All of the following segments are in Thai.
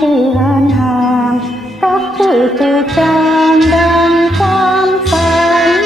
ชื่อเหินห่างรักชื่อจืดจางดังความฝัน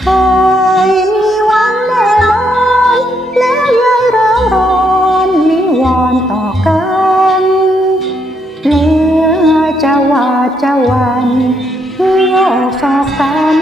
เคยมีหวังแน่นอนแล้วย้ายร้องร้อนนิวรนต่อกันเหลือจะว่าจะวันเพื่อสากกัน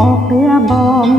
ออกเรือบอม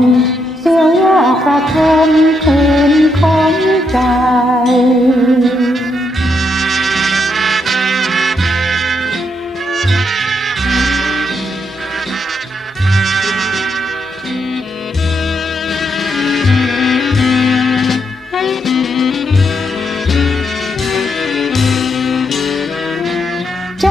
เสียว่ากระทมคืนของใจ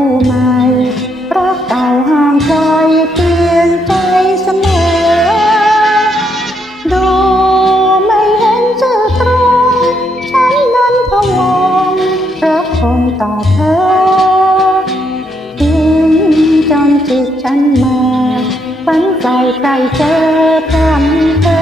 ผู้ใหม่รักเก่าห่างไกลเปลี่ยนใจเสมอ ดูไม่เห็นจะตรง ฉันนั้นพะวงรักคนต่อเธอทิ้งจนจิตฉันมาฝันใกลใกล้เจอพรำเธอ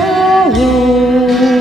อยู่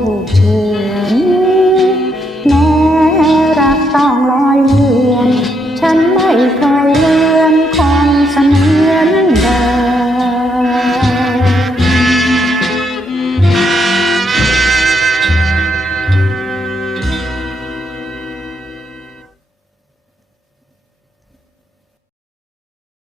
어, 오, 오.